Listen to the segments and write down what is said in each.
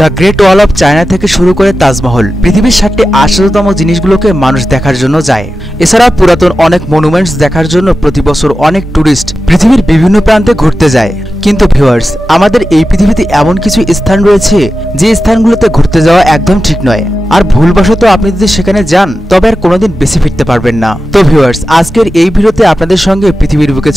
The great wall of China থেকে শুরু করে তাজমহল, পৃথিবীর ষাটটি আশ্চর্যতম জিনিসগুলোকে মানুষ দেখার জন্য যায়। এছাড়া পুরাতন অনেক মনুমেন্টস দেখার জন্য প্রতি বছর অনেক ট্যুরিস্ট পৃথিবীর বিভিন্ন প্রান্তে ঘুরতে যায়। কিন্তু ভিউয়ার্স আমাদের এই পৃথিবীতে এমন কিছু স্থান রয়েছে যে স্থানগুলোতে ঘুরতে যাওয়া একদম ঠিক নয়। আর ভুলবশত আপনি যদি সেখানে যান, তবে আর কোনোদিন বেশি ফিরতে পারবেন না। তো ভিউয়ার্স আজকের এই ভিডিওতে আপনাদের সঙ্গে পৃথিবীর বুকে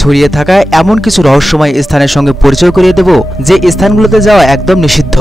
ছড়িয়ে থাকা এমন কিছু রহস্যময় স্থানের সঙ্গে পরিচয় করিয়ে দেব, যে স্থানগুলোতে যাওয়া একদম নিষিদ্ধ।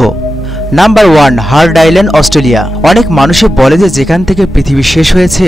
Number one Heard Island Australia অনেক মানুষে বলে যে যেখান থেকে পৃথিবী শেষ হয়েছে,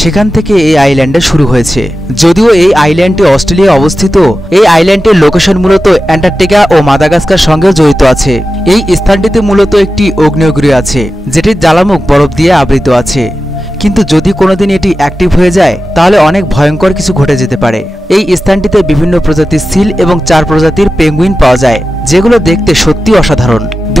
সেখান থেকে এই আইল্যান্ডে শুরু হয়েছে। যদিও এই আইল্যান্ডটি অস্ট্রেলিয়া অবস্থিত, এই আইল্যান্ডের লোকেশন মূলত অ্যান্টার্কটিকা ও মাদাগাস্কার সঙ্গে জড়িত আছে। এই স্থানটিতে মূলত একটি অগ্নেয়গিরি আছে, যেটির জ্বালামুখ বরফ দিয়ে আবৃত আছে। কিন্তু যদি কোনোদিন এটি অ্যাক্টিভ হয়ে যায়, তাহলে অনেক ভয়ঙ্কর কিছু ঘটে যেতে পারে। এই স্থানটিতে বিভিন্ন প্রজাতির সিল এবং চার প্রজাতির পেঙ্গুইন পাওয়া যায়, যেগুলো দেখতে সত্যি অসাধারণ। দু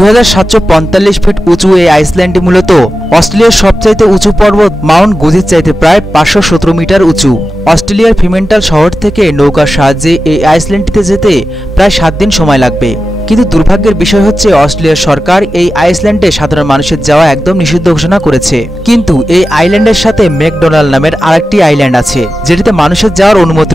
হাজার সাতশো পঁয়তাল্লিশ ফিট উঁচু এই আইসল্যান্ডটি মূলত অস্ট্রেলিয়ার সবচাইতে উঁচু পর্বত মাউন্ট গুজির চাইতে প্রায় পাঁচশো সতেরো মিটার উঁচু। অস্ট্রেলিয়ার ফিমেন্টাল শহর থেকে নৌকার সাহায্যে এই আইসল্যান্ডটিতে যেতে প্রায় সাত দিন সময় লাগবে। কিন্তু দুর্ভাগ্যের বিষয় হচ্ছে অস্ট্রেলিয়ার সরকার এই আইসল্যান্ডে সাধারণ মানুষের যাওয়া একদম নিষিদ্ধ ঘোষণা করেছে। কিন্তু এই আইল্যান্ডের সাথে ম্যাকডোনাল্ড নামের আরেকটি আইল্যান্ড আছে, যেটিতে মানুষের যাওয়ার অনুমতি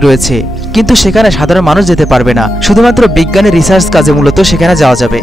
রয়েছে। কিন্তু সেখানে সাধারণ মানুষ যেতে পারবে না। শুধুমাত্র বিজ্ঞানের রিসার্চ কাজে মূলত সেখানে যাওয়া যাবে।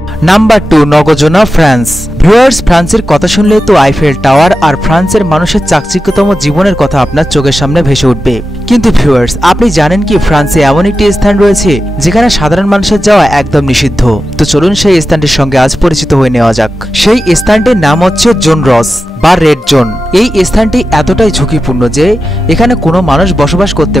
নাম্বার টু, নগজনা, ফ্রান্স। ভিউয়ার্স, ফ্রান্সের কথা শুনলে তো আইফেল টাওয়ার আর ফ্রান্সের মানুষের চাকচিক্যতম জীবনের কথা আপনার চোখের সামনে ভেসে উঠবে। কিন্তু ভিউয়ার্স আপনি জানেন কি ফ্রান্সে এমন একটি স্থান রয়েছে যেখানে সাধারণ মানুষের যাওয়া একদম নিষিদ্ধ। তো চলুন সেই স্থানটির সঙ্গে আজ পরিচিত হয়ে নেওয়া যাক। সেই স্থানটির নাম হচ্ছে জোন রস, বা রেড জোন। এই স্থানটি এতটাই ঝুঁকিপূর্ণ যে এখানে কোনো মানুষ বসবাস করতে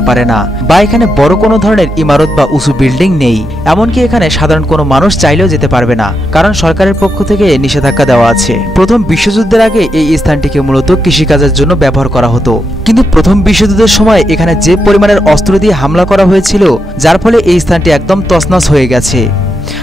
পারে না, বা এখানে বড় কোনো ধরনের ইমারত বা উঁচু বিল্ডিং নেই। এমনকি এখানে সাধারণ কোনো মানুষ চাইলেও যেতে পারবে না, কারণ সরকারের পক্ষ থেকে নিষেধাজ্ঞা দেওয়া আছে। প্রথম বিশ্বযুদ্ধের আগে এই স্থানটিকে মূলত কৃষিকাজের জন্য ব্যবহার করা হতো। কিন্তু প্রথম বিশ্বযুদ্ধের সময় এখানে যে পরিমাণের অস্ত্র দিয়ে হামলা করা হয়েছিল, যার ফলে এই স্থানটি একদম তছনছ হয়ে গেছে।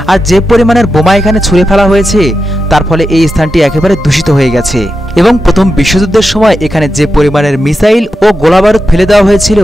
আর যে পরিমাণের বোমা এখানে ছুঁড়ে ফেলা হয়েছে, তার ফলে এই স্থানটি একেবারে দূষিত হয়ে গেছে। এবং প্রথম বিশ্বযুদ্ধের সময় এখানে যে পরিমাণের মিসাইল ও গোলাবারুদ ফেলে দেওয়া হয়েছিল,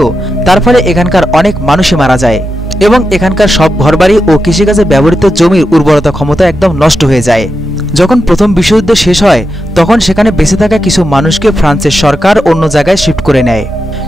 তার ফলে এখানকার অনেক মানুষই মারা যায়। এবং এখানকার সব ঘরবাড়ি ও কৃষিকাজে ব্যবহৃত জমির উর্বরতা ক্ষমতা একদম নষ্ট হয়ে যায়। যখন প্রথম বিশ্বযুদ্ধ শেষ হয়, তখন সেখানে বেঁচে থাকা কিছু মানুষকে ফ্রান্সের সরকার অন্য জায়গায় শিফট করে নেয়।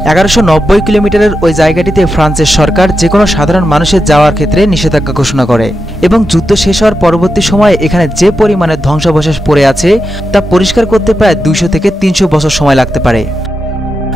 এগারোশো নব্বই কিলোমিটারের ওই জায়গাটিতে ফ্রান্সের সরকার যে কোনো সাধারণ মানুষের যাওয়ার ক্ষেত্রে নিষেধাজ্ঞা ঘোষণা করে এবং যুদ্ধ শেষ হওয়ার পরবর্তী সময়ে এখানে যে পরিমাণে ধ্বংসাবশেষ পড়ে আছে তা পরিষ্কার করতে প্রায় দুইশো থেকে তিনশো বছর সময় লাগতে পারে।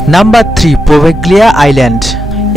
Number three, Poveglia Island.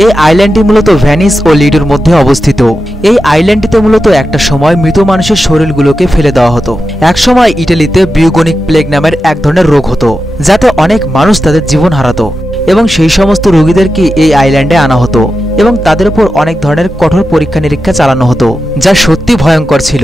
এই আইল্যান্ডটি মূলত ভ্যানিস ও লিডোর মধ্যে অবস্থিত। এই আইল্যান্ডটিতে মূলত একটা সময় মৃত মানুষের শরীরগুলোকে ফেলে দেওয়া হতো। এক সময় ইটালিতে বিউগনিক প্লেগ নামের এক ধরনের রোগ হতো, যাতে অনেক মানুষ তাদের জীবন হারাতো। এবং সেই সমস্ত রোগীদেরকে এই আইল্যান্ডে আনা হতো? এবং তাদের উপর অনেক ধরনের কঠোর পরীক্ষা নিরীক্ষা চালানো হতো, যা সত্যি ভয়ঙ্কর ছিল।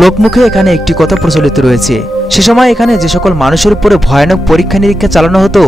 লোকমুখে এখানে একটি কথা প্রচলিত রয়েছে। সে সময় এখানে যে সকল মানুষের উপরে ভয়ানক পরীক্ষা নিরীক্ষা চালানো হতো,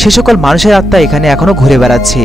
সে সকল মানুষের আত্মা এখানে এখনও ঘুরে বেড়াচ্ছে।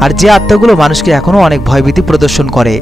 আর যে আত্মাগুলো মানুষকে এখনও অনেক ভয়ভীতি প্রদর্শন করে,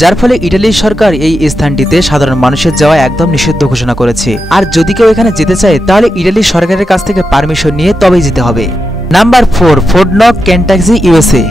যার ফলে ইটালির সরকার এই স্থানটিতে সাধারণ মানুষের যাওয়া একদম নিষিদ্ধ ঘোষণা করেছে। আর যদি কেউ এখানে যেতে চায়, তাহলে ইটালির সরকারের কাছ থেকে পারমিশন নিয়ে তবেই যেতে হবে। Number four Fort Knox Kentucky USA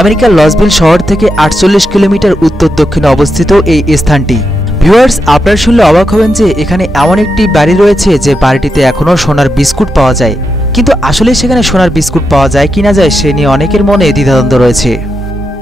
আমেরিকার লসবিল শহর থেকে আটচল্লিশ কিলোমিটার উত্তর দক্ষিণে অবস্থিত এই স্থানটি। ভিউয়ার্স আপনার শুনলে অবাক হবেন যে এখানে এমন একটি বাড়ি রয়েছে যে বাড়িটিতে এখনও সোনার বিস্কুট পাওয়া যায়। কিন্তু আসলে সেখানে সোনার বিস্কুট পাওয়া যায় কিনা যায় সে নিয়ে অনেকের মনে দ্বিধাদ্বন্দ্ব রয়েছে।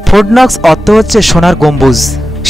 ফোর্ডনক্স অর্থ হচ্ছে সোনার গম্বুজ।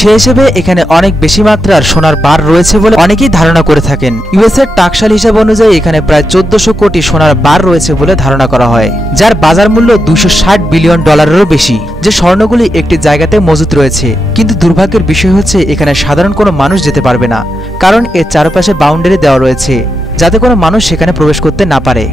সে হিসেবে এখানে অনেক বেশি মাত্রার সোনার বার রয়েছে বলে অনেকেই ধারণা করে থাকেন। ইউএস এর টাকশাল হিসাব অনুযায়ী এখানে প্রায় চোদ্দশো কোটি সোনার বার রয়েছে বলে ধারণা করা হয়, যার বাজার মূল্য দুশো বিলিয়ন ডলারেরও বেশি, যে স্বর্ণগুলি একটি জায়গাতে মজুত রয়েছে। কিন্তু দুর্ভাগ্যের বিষয় হচ্ছে, এখানে সাধারণ কোনো মানুষ যেতে পারবে না, কারণ এর চারপাশে বাউন্ডারি দেওয়া রয়েছে, যাতে কোনো মানুষ সেখানে প্রবেশ করতে না পারে।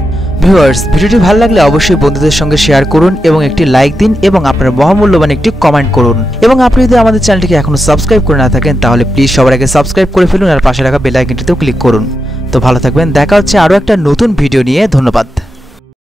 ভিউয়ার্স, ভিডিওটি ভালো লাগলে অবশ্যই বন্ধুদের সঙ্গে শেয়ার করুন এবং একটি লাইক দিন এবং আপনার মহামূল্যবান একটি কমেন্ট করুন। এবং আপনি যদি আমাদের চ্যানেলটিকে এখনও সাবস্ক্রাইব করে না থাকেন, তাহলে প্লিজ সবার আগে সাবস্ক্রাইব করে ফেলুন আর পাশে রাখা বেল আইকনটিতেও ক্লিক করুন। তো ভালো থাকবেন, দেখা হচ্ছে আরও একটা নতুন ভিডিও নিয়ে। ধন্যবাদ।